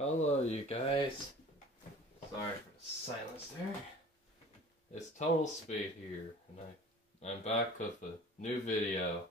Hello, you guys. Sorry for the silence there. It's Total Spade here, and I, I'm back with a new video.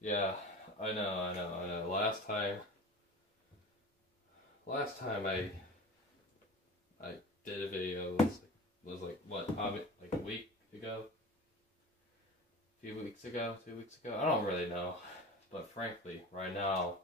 Yeah, I know, I know, I know. Last time, last time I, I did a video was was like what, like a week ago, a few weeks ago, two weeks ago. I don't really know, but frankly, right now.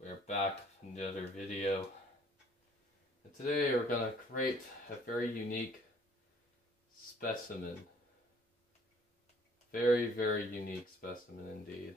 We're back with another video. And today we're going to create a very unique specimen. Very, very unique specimen indeed.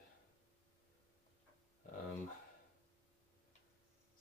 Um,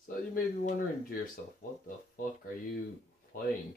so you may be wondering to yourself, what the fuck are you playing?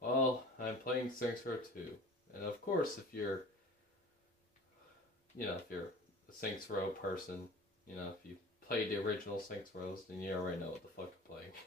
Well, I'm playing Saints Row 2. And of course, if you're, you know, if you're a Saints Row person, you know, if you played the original Saints Row, then you already know what the fuck you're playing.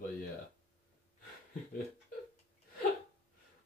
But yeah.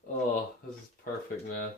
oh, this is perfect, man.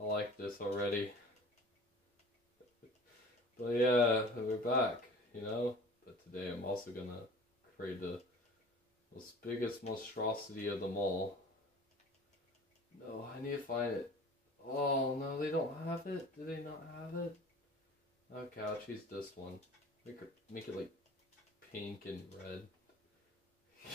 I like this already. But yeah, we're back, you know? But today I'm also gonna create the most biggest monstrosity of them all. No, I need to find it. Oh no, they don't have it. Do they not have it? Okay, I'll choose this one. Make it, make it like pink and red.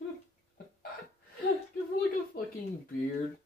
Give her like a fucking beard.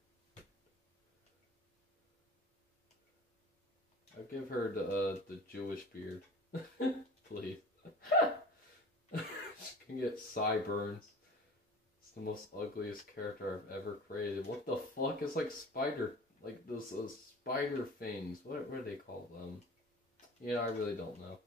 I'll give her the uh, the Jewish beard, please. she can get sideburns. It's the most ugliest character I've ever created. What the fuck? It's like spider, like those uh, spider things. What what are they call Um. Yeah, I really don't know.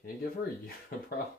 Can you give her a unibrow?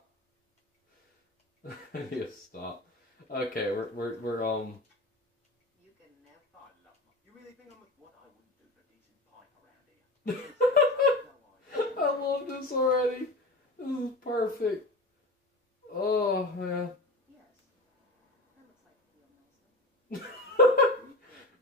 yeah, stop. Okay, we're we're we're um. You can never. I love my. You really think I'm what I wouldn't do for a decent pint around here? I love this already. This is perfect. Oh man. Yes. That looks like Theo Nelson.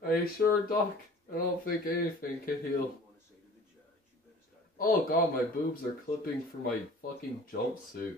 Are you sure, Doc? I don't think anything can heal. You want to say to the judge, you better start. Oh god, my boobs are clipping for my fucking jumpsuit.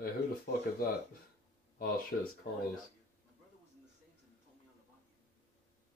Hey, who the fuck is that? Oh shit, it's Carlos. My brother was in the Saints and he told me all about you.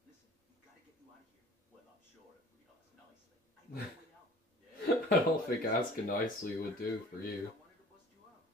Listen, we gotta get you out of here. Well, I'm sure if we ask nicely. I know a way out. Yeah. I don't think asking nicely would do for you. I wanted to bust you out.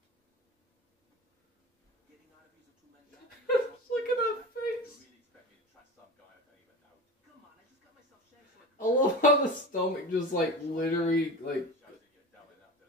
Getting out of here is a two-man job. Just look at that You face. really expect me to trust some guy I don't even know? Come on, I just got myself shanked so I love how the stomach just like literally like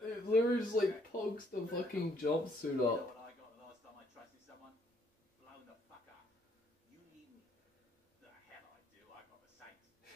it literally just like pokes the fucking jumpsuit up.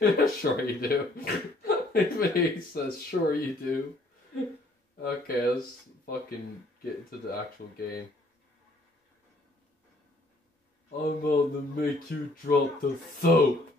sure you do. He says, sure you do. Okay, let's fucking get into the actual game. I'm gonna make you drop the soap.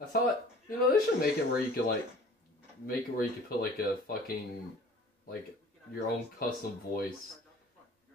That's thought. You know, they should make it where you can like, make it where you can put like a fucking, like your own custom voice.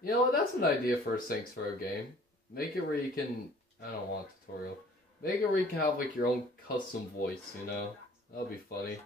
You know, that's an idea for a Saints Row game. Make it where you can. I don't want a tutorial. Make it where you can have like your own custom voice. You know, that'll be funny.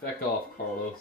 Feck off, Carlos.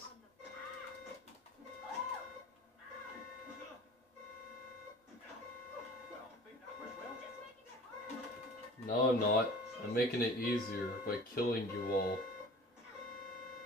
No, I'm not. I'm making it easier by killing you all.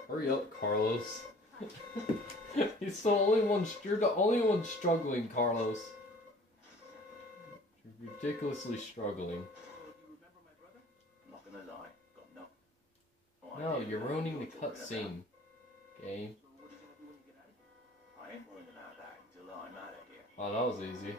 Hurry up, Carlos. He's the only one. You're the only one struggling, Carlos. You're ridiculously struggling. So, do you remember my brother? I'm not gonna lie. Got no. No, you're ruining the you talking about? cutscene. Game. So, what are you gonna do when you get out of here? I ain't worrying about that until I'm out of here. Oh, that was easy.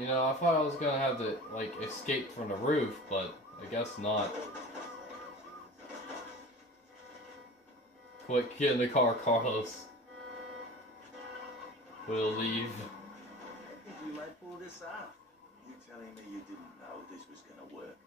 You know, I thought I was gonna have to like escape from the roof, but I guess not. Quick, get in the car, Carlos. We'll leave. I think we might pull this off. You telling me you didn't know this was gonna work?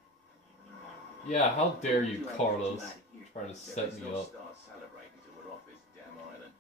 Yeah, how dare you, Till I get Carlos? out of here. Trying to set me up. Start celebrating till we're off this damn island.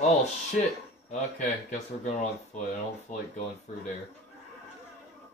Oh shit! Okay, guess we're going on foot. I don't feel like going through there.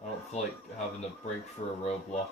I don't feel like having to break through a roadblock.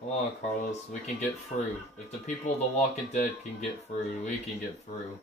Come on, Carlos, we can get through. If the people of The Walking Dead can get through, we can get through.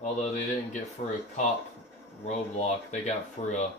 Although they didn't get through a cop roadblock, they got through a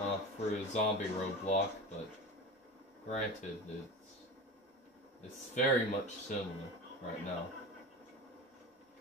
uh, through a zombie roadblock. But granted, it's it's very much similar right now.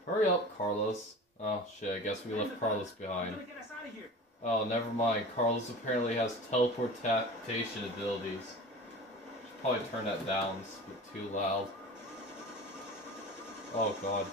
Hurry up, Carlos. Oh shit, I guess we left Carlos behind. You're gonna get us out of here. Oh, never mind. Carlos apparently has teleportation abilities. Should probably turn that down. It's a bit too loud. Oh god.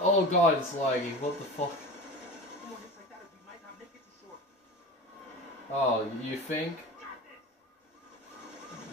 Oh god, it's laggy. What the fuck? Doing this like that, we might not make it to shore. Oh, you think?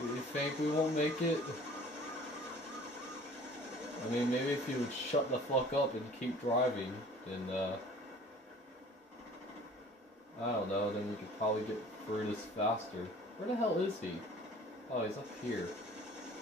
You think we won't make it? I mean, maybe if you would shut the fuck up and keep driving, then, uh... I don't know, then we could probably get through this faster. Where the hell is he? Oh, he's up here.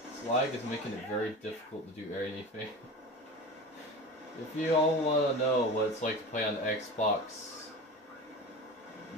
This lag is making it very difficult to do anything. if you all want to know what it's like to play on Xbox,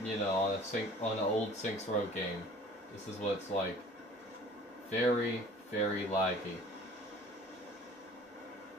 you know, on a sync, on an old Saints Row game, this is what it's like. Very, very laggy.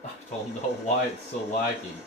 I don't know why it's so laggy.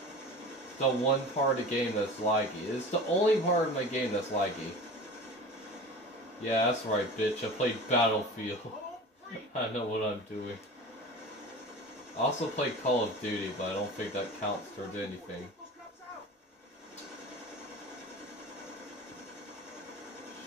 It's the one part of the game that's laggy. It's the only part of my game that's laggy. Yeah, that's right, bitch. I played Battlefield. I know what I'm doing. I also played Call of Duty, but I don't think that counts towards anything.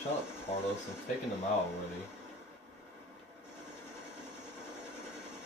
Shut up, Carlos. I'm taking them out already.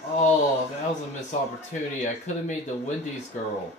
Oh, that was a missed opportunity. I could have made the Wendy's girl.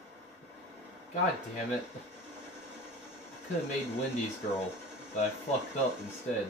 God damn it. I could have made Wendy's girl, but I fucked up instead.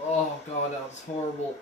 Oh god, that was horrible.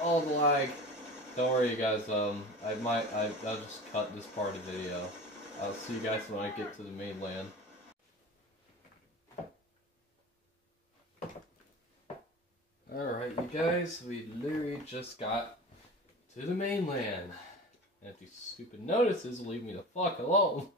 Oh, the lag. Don't worry, you guys. Um, I might. I, I'll just cut this part of the video. I'll see you guys when I get to the mainland. Alright, you guys, we literally just got to the mainland. And if these stupid notices leave me the fuck alone.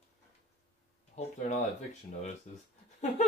I hope they're not eviction notices. uh,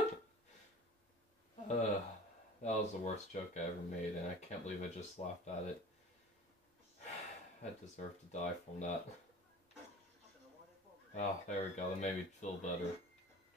that was the worst joke I ever made, and I can't believe I just laughed at it. I deserve to die from that. Oh, there we go. That made me feel better.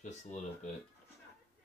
Just a little bit.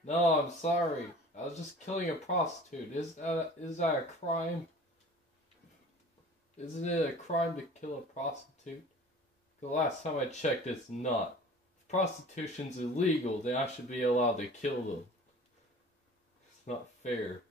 No, I'm sorry. I was just killing a prostitute. Is that is that a crime? Isn't it a crime to kill a prostitute? The last time I checked, it's not. If prostitution's illegal, then I should be allowed to kill them. It's not fair.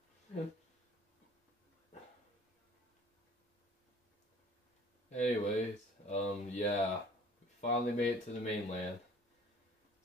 Anyways, um, yeah, we finally made it to the mainland.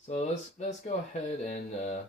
So let's let's go ahead and uh,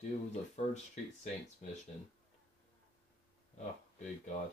do the Third Street Saints mission. Oh, good God!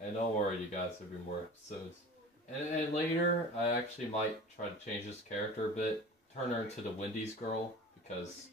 And don't worry, you guys, there'll be more episodes. And and later, I actually might try to change this character a bit, turn her into the Wendy's girl because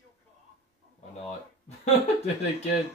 why not? then again,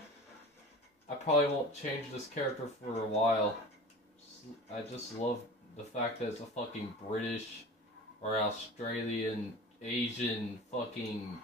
I probably won't change this character for a while. I just love the fact that it's a fucking British or Australian, Asian fucking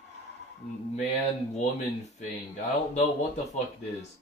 man woman thing. I don't know what the fuck it is.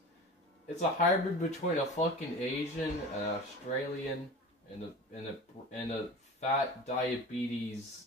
It's a hybrid between a fucking Asian, an Australian, and a and a and a fat diabetes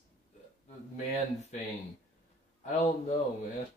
man thing. I don't know, man.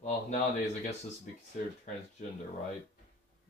Well, nowadays I guess this would be considered transgender, right?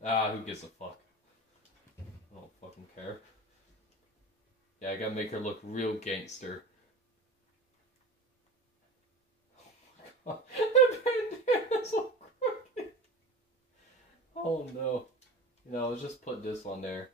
Ah, who gives a fuck? I don't fucking care. Yeah, I gotta make her look real gangster. The bandana's so crooked. Oh no. You know, let's just put this on there.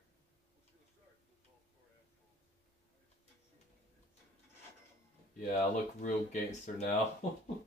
Yeah, I look real gangster now.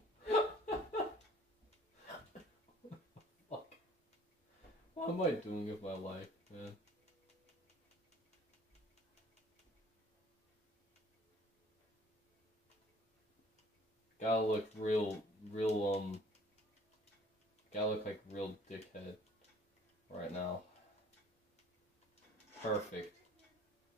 What am I doing with my life, man? Gotta look real, real um gotta look like real dickhead right now. Perfect.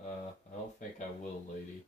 Uh, I don't think I will, lady.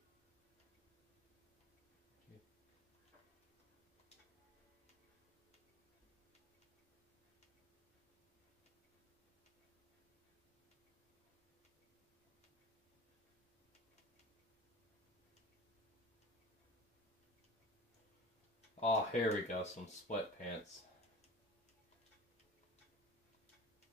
Oh, here we go, some sweatpants.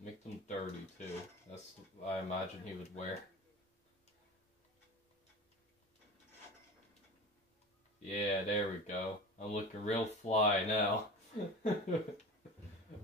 Make them dirty too. That's what I imagine he would wear. Yeah, there we go. I'm looking real fly now.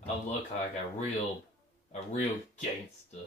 I look like a real, a real gangster.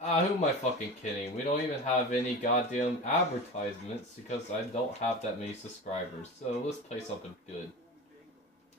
Ah, who am I fucking kidding? We don't even have any goddamn advertisements because I don't have that many subscribers. So let's play something good.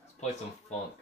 Let's play some funk.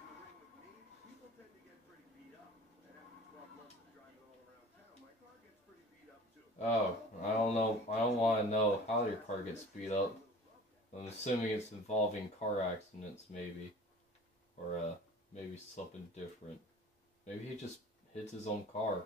People tend to get pretty beat up. And after 12 months of driving all around town, my car gets pretty beat up too. Oh, I don't know. I don't want to know how your car gets speed up. I'm assuming it's involving car accidents, maybe, or uh, maybe something different. Maybe he just hits his own car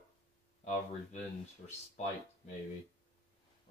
out of revenge or spite, maybe,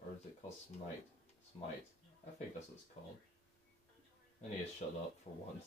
or is it called smite? Smite. I think that's what it's called. I need to shut up for once.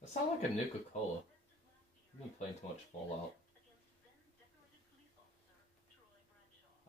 That sounds like a Nuka Cola. I've been playing too much Fallout.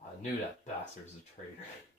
I knew that bastard's a traitor.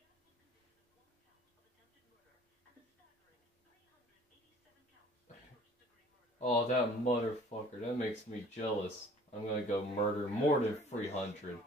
Oh, that motherfucker. That makes me jealous. I'm gonna go murder more than 300.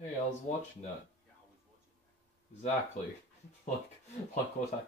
Hey, I was watching that. Exactly. like, like what I.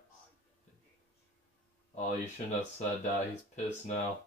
Oh, you shouldn't have said that. He's pissed now.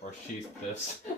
Or she's pissed.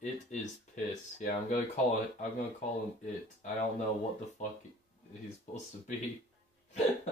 It is piss. Yeah, I'm gonna call it. I'm gonna call him it. I don't know what the fuck he, he's supposed to be. he looks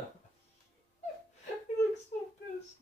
so pissed.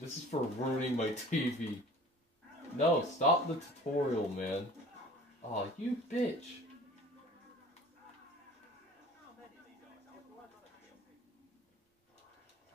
This is for ruining my TV. No, stop the tutorial, man. Oh, you bitch.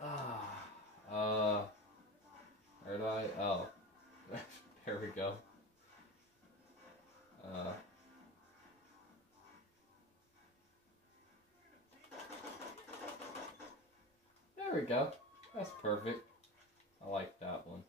Ah, uh. Where do I? Oh, there we go. Uh, there we go. That's perfect. I like that one.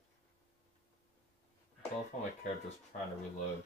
Love how my character's trying to reload.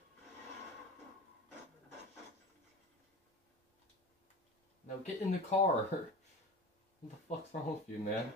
Now get in the car. what the fuck's wrong with you, man?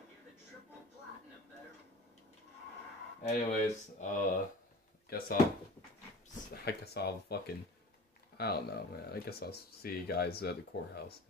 Anyways, uh, guess I'll, I guess I'll fucking, I don't know, man. I guess I'll see you guys at the courthouse.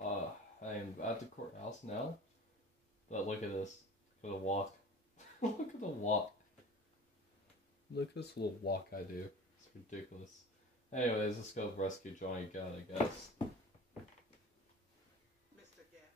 Uh, I am at the courthouse now, but look at this, look at the walk. look at the walk. Look at this little walk I do. It's ridiculous. Anyways, let's go rescue Johnny Gunn, I guess. Mr. Gat,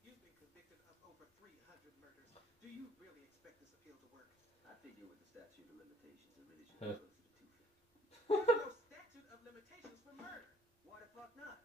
you've been convicted of over 300 murders. Do you really expect this appeal to work? I figure with the statute of limitations, it really should Huh. to two fifty. There's no statute of limitations for murder. Why the fuck not?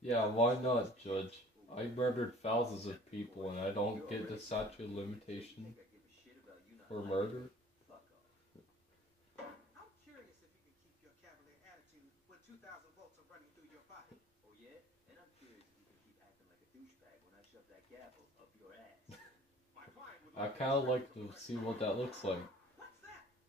Yeah, why not, Judge? I murdered thousands of people and I don't get the statute of limitation Think I give a shit about you not for murder? it? Fuck off. I'm curious if you can keep your cavalier attitude when 2,000 volts are running through your body. Oh yeah? And I'm curious if you can keep acting like a douchebag when I shove that gavel up your ass. My client would I kind of like to see what that looks like.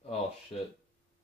Oh shit.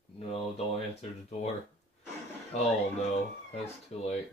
No, don't answer the door. Oh no, that's too late.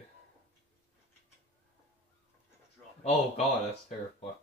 Oh god, that's terrifying.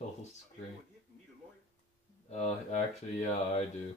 Little scream. A? Uh, actually, yeah, I do.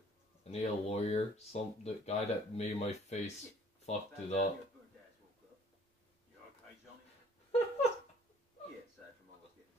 I need a lawyer. Some the guy that made my face fucked it up.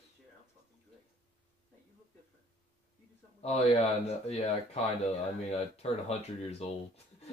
Oh yeah, no, yeah, kinda. I mean, I turned hundred years old.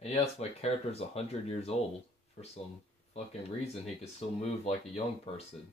And yes, my character's a hundred years old. For some fucking reason, he can still move like a young person.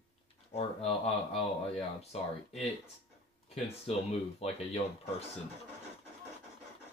Or, uh, oh, oh, oh, yeah, I'm sorry. It can still move like a young person.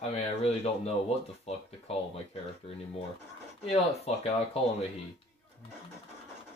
I mean, I really don't know what the fuck to call my character anymore. You know what, fuck it, I'll call him a he.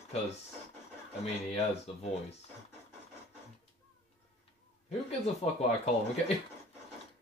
Because, I mean, he has the voice. Who gives a fuck what I call him, okay?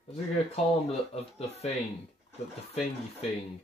I'm just gonna call him the, uh, the Fang. The, the Fangy Fang.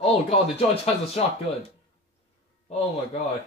Oh god, the judge has a shotgun! Oh my god.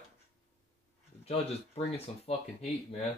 The judge is bringing some fucking heat, man.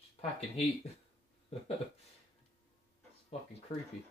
She's packing heat. it's fucking creepy.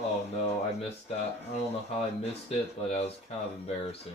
Oh no, I missed that. I don't know how I missed it, but that was kind of embarrassing.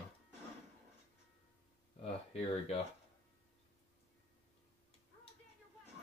Uh, here we go.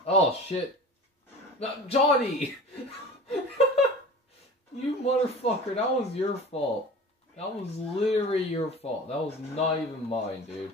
Oh shit. Johnny! you motherfucker, that was your fault. That was literally your fault. That was not even mine, dude.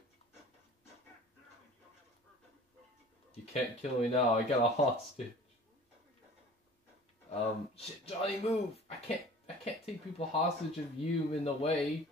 You can't kill me now. I got a hostage. Um, shit, Johnny, move! I can't, I can't take people hostage of you in the way.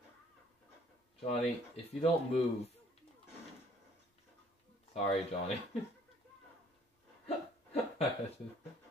Johnny, if you don't move. Sorry, Johnny.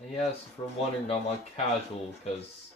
And yes, for wondering, I'm on casual because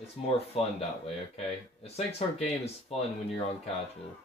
it's more fun that way, okay? A six hard game is fun when you're on casual.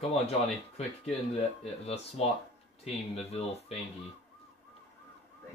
Come on, Johnny, quick, get into the, the SWAT team, Maville Fangy.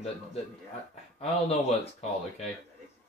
The, the, I, I don't know what it's called, okay?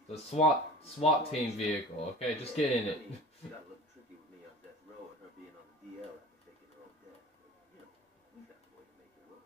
The SWAT SWAT team vehicle, okay? Just get in it. She got a little tricky with me on death row and her being on the DL after taking her own death. But, you know, we got a way to make it work.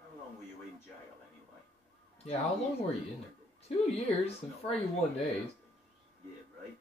How long were you in jail anyway? Yeah, how long were you in there? Two years and 41 days. Yeah, right?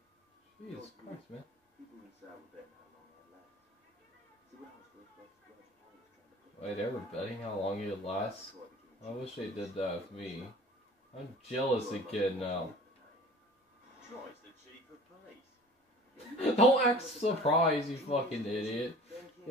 Jesus Christ, man. People inside were betting how long I'd last. See, when I was first brought to judge, I was trying to put Wait, they were betting how long it'd last? I wish they did that with me. I'm jealous again now. Troy's the chief of police. Don't act surprised, you fucking idiot.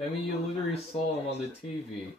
I mean, you literally saw him on the TV.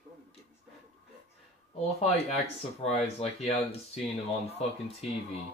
I love how he acts surprised like he hasn't seen him on fucking TV.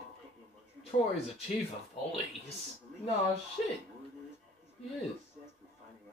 Troy's the chief of police. Nah, shit. He is.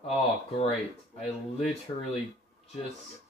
Oh, great. I literally just.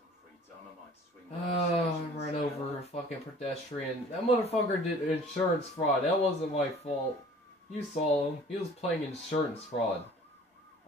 I ran over a fucking pedestrian. That motherfucker did insurance fraud. That wasn't my fault. You saw him. He was playing insurance fraud.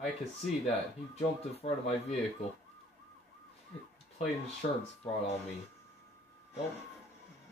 I could see that. He jumped in front of my vehicle. Played insurance fraud on me. Don't.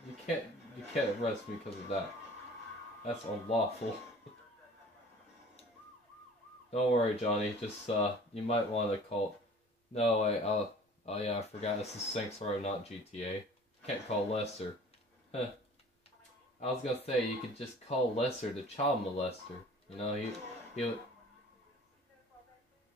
You can't. You can't arrest me because of that. That's unlawful. Don't worry, Johnny. Just uh, you might want to call. No, I. Uh, oh yeah, I forgot. This is Row, not GTA. Can't call Lester. Huh. I was gonna say you could just call Lester the child molester. You know, you you.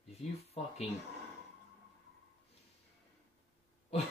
If you fucking. what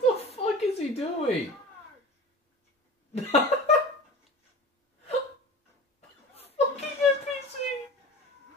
the fuck is he doing? fucking NPC!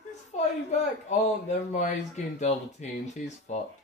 He's fighting back. Oh, never mind. He's getting double teamed. He's fucked.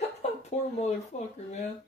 that poor motherfucker, man.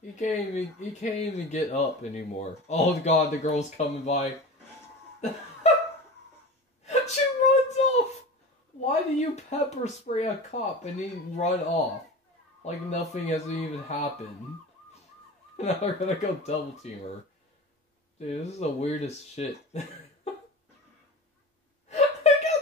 He can't even. He can't even get up anymore. Oh god, the girl's coming by. she runs off. Why do you pepper spray a cop and he run off? Like nothing has even happened. Now we're gonna go double team her. Dude, this is the weirdest shit. I got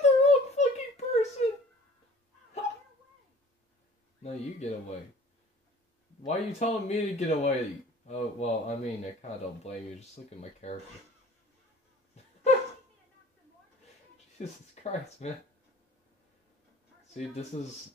the wrong fucking person! no, you get away. Why are you telling me to get away? Oh, well, I mean, I kinda don't blame you. Just look at my character. Jesus Christ, man. See, this is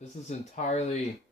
this is entirely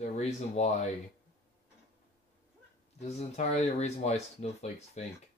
the reason why this is entirely the reason why snowflakes think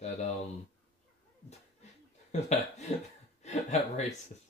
that um that, that racist.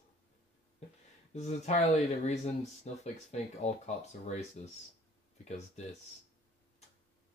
This is entirely the reason snowflakes think all cops are racist because this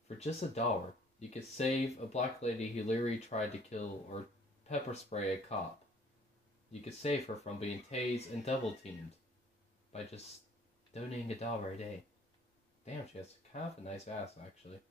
for just a dollar You could save a black lady who literally tried to kill or pepper spray a cop. You could save her from being tased and double teamed by just donating a dollar a day. Damn, she has kind of a nice ass, actually.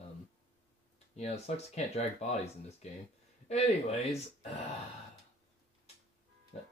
Um, you know, sucks you can't drag bodies in this game. Anyways,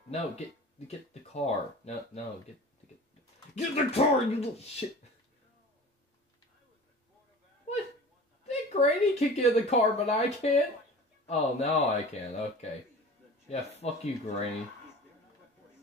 no, get get the car. No, no, get get get the car, you little shit. What? That Granny can get in the car, but I can't. Oh, now I can. Okay. Yeah, fuck you, Granny.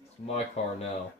It's my car now.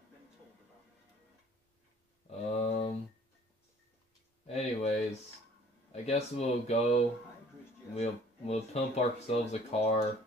Um. Anyways, I guess we'll go. We'll we'll pump ourselves a car,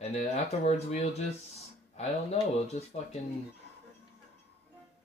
and then afterwards we'll just I don't know. We'll just fucking.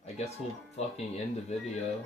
I guess we'll fucking end the video.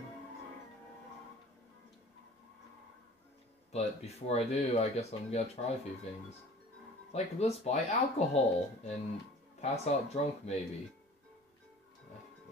But before I do, I guess I'm gonna try a few things. Like, let's buy alcohol and pass out drunk, maybe.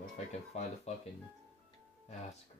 If I can find a fucking. Screw.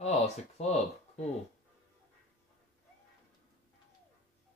Oh, it's a club. Cool.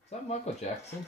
Is that Michael Jackson?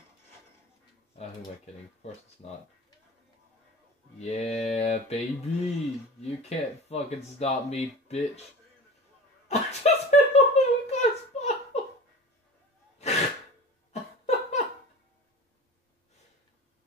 Ah, who am I kidding? Of course it's not. Yeah, baby. You can't fucking stop me, bitch. I just hit him with a glass bottle.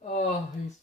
oh, he's, he's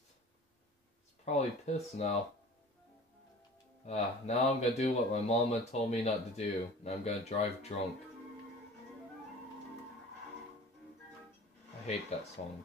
probably pissed now. Ah, now I'm gonna do what my mama told me not to do, and I'm gonna drive drunk. I hate that song.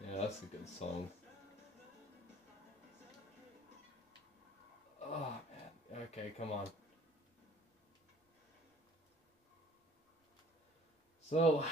Yeah, that's a good song. Oh man. Okay, come on. So,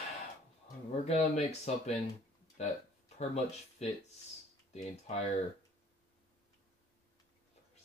we're gonna make something that pretty much fits the entire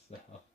personality.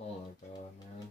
Oh my god, man.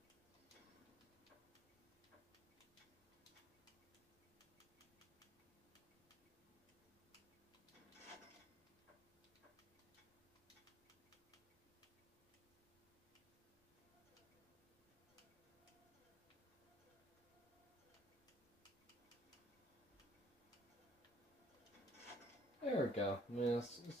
There we go. I mean, it's, it's,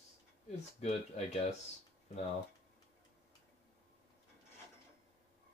it's good, I guess, for now.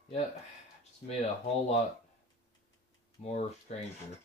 Yeah, just made a whole lot more stranger.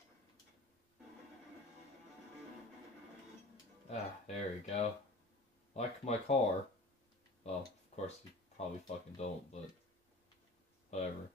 Ah, there we go. Like my car. Well, of course you probably fucking don't, but whatever.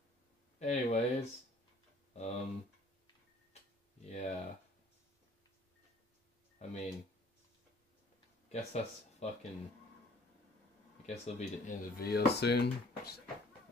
Anyways, um, yeah. I mean, guess that's fucking. I guess it'll be the end of the video soon.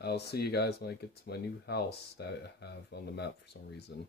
I'll see you guys when I get to my new house that I have on the map for some reason.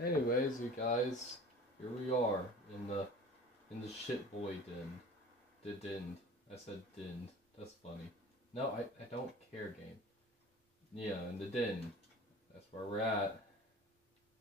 Anyways, you guys, here we are in the in the shit boy den. The den. I said den. That's funny. No, I, I don't care game. Yeah, in the den. That's where we're at.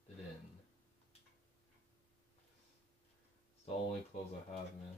The den. It's the only clothes I have, man.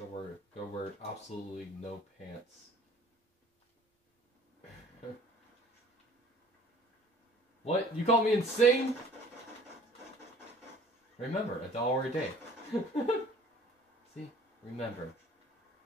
Go wear go wear absolutely no pants. what? You call me insane? Remember, a dollar a day. See? Remember.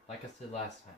Like I said last time.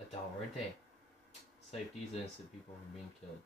A dollar a day. Save these innocent people from being killed.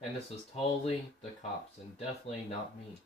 And this was totally the cops and definitely not me.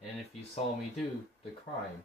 And if you saw me do the crime,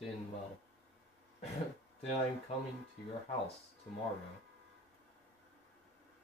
then well then I'm coming to your house tomorrow.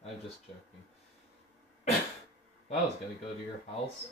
I'm just joking. I was gonna go to your house,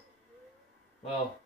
well,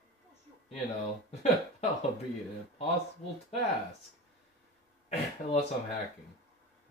you know, that would be an impossible task. Unless I'm hacking.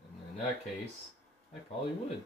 And in that case, I probably would.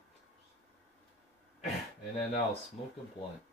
and then I'll smoke a blunt.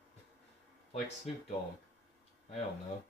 Like Snoop Dogg. I don't know.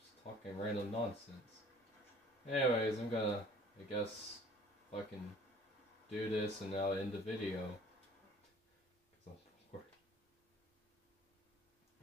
Just talking random nonsense. Anyways, I'm gonna, I guess, fucking do this and now end the video.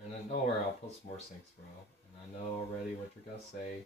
And then don't worry, I'll put some more Saints Row. And I know already what you're gonna say.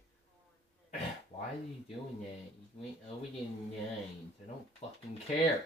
Why are you doing that? You went over oh, the nines. I don't fucking care.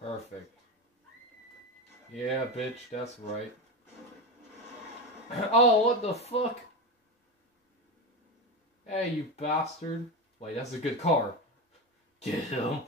Perfect. Yeah, bitch, that's right. oh, what the fuck? Hey, you bastard. Wait, that's a good car. Get him.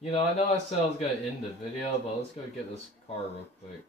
you know, I know I said I was gonna end the video, but let's go get this car real quick.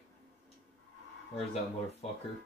Where's that motherfucker?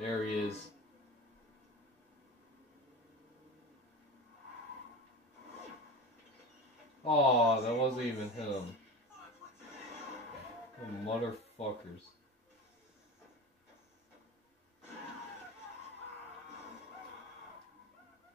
There he is. Oh, that wasn't even him. The motherfuckers.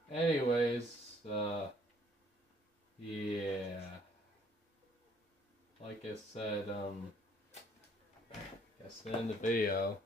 Anyways, uh, yeah. Like I said, um, guess in the video,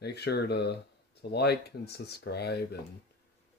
make sure to, to like and subscribe and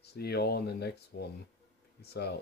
see you all in the next one. Peace out.